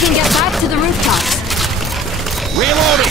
can get back to the rooftops. Reloading!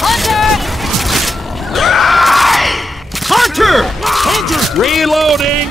Hunter! Hunter! Hunter! Reloading!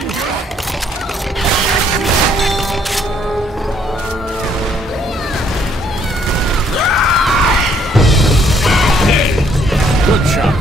Good shot.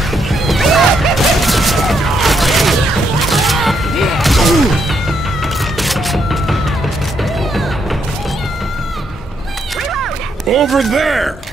Over there!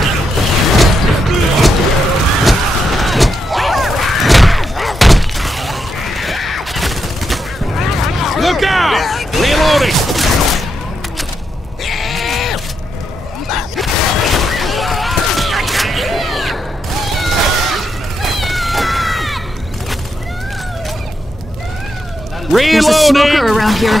There's a smoker around here.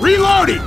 Reloading!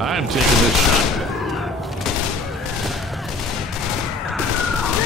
I'm taking this shot.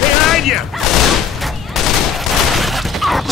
Behind you!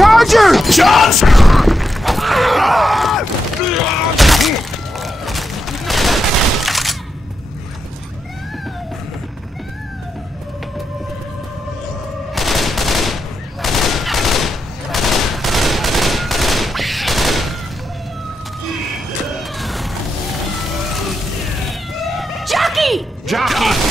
Charger! Johnson!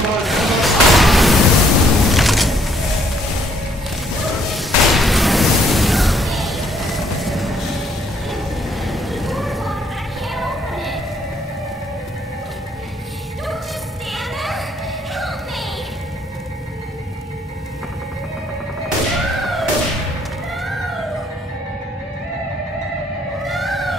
Smoker!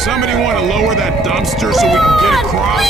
Somebody want to lower that dumpster so we can get across?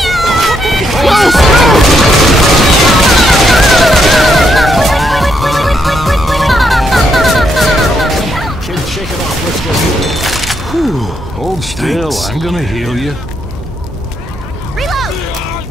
Kid, shake it off. Let's go. Hold still, I'm gonna heal you. Reload!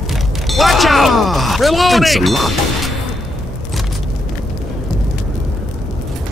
Watch out! Reloading!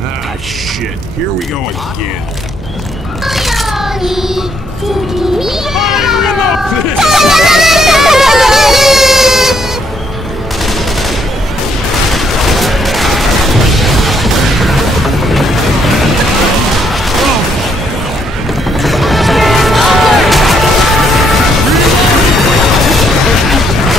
Ah, shit. Here we go again.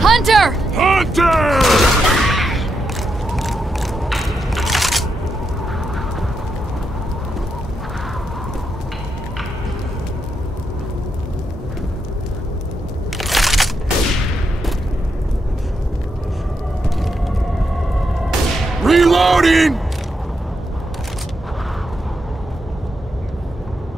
Hunter! Hunter!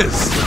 Francis!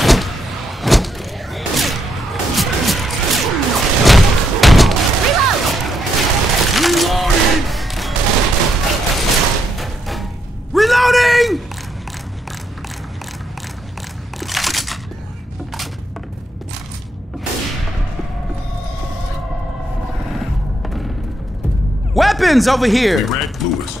Weapons over here! Red Lewis.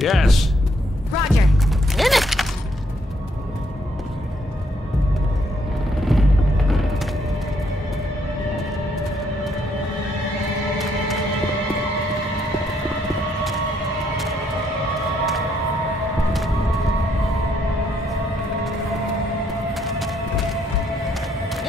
Yes. Roger. In it!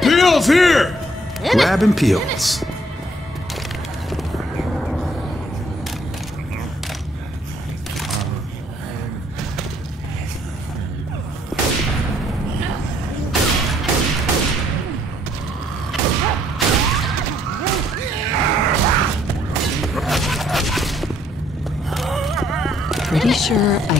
Bill's here! Grabbing peels.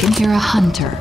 Can hear a hunter.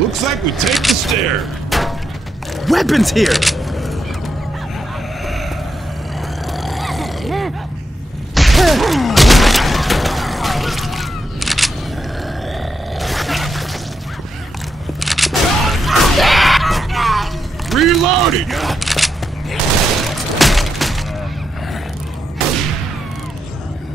Looks like we take the stair. Weapons here!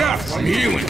Кавказ милый.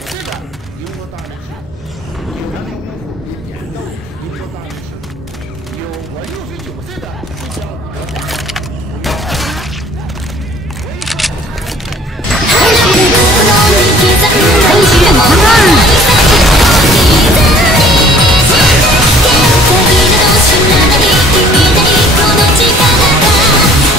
Oh,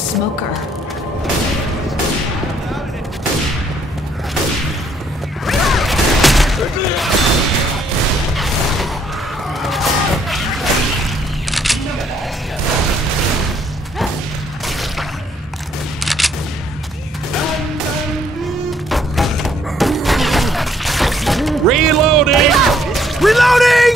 smoker.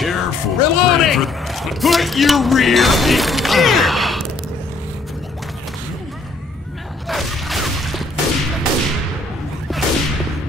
Careful. Reloading! Put your rear in gear!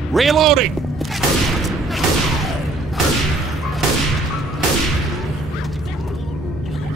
Reloading!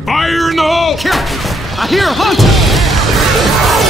Fire in the hole! Careful! I hear a hunter!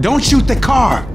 Don't shoot the car!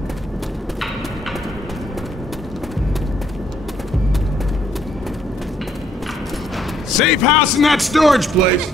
Safe house in that storage place!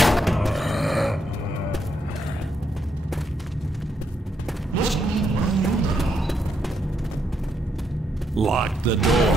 Lock the door.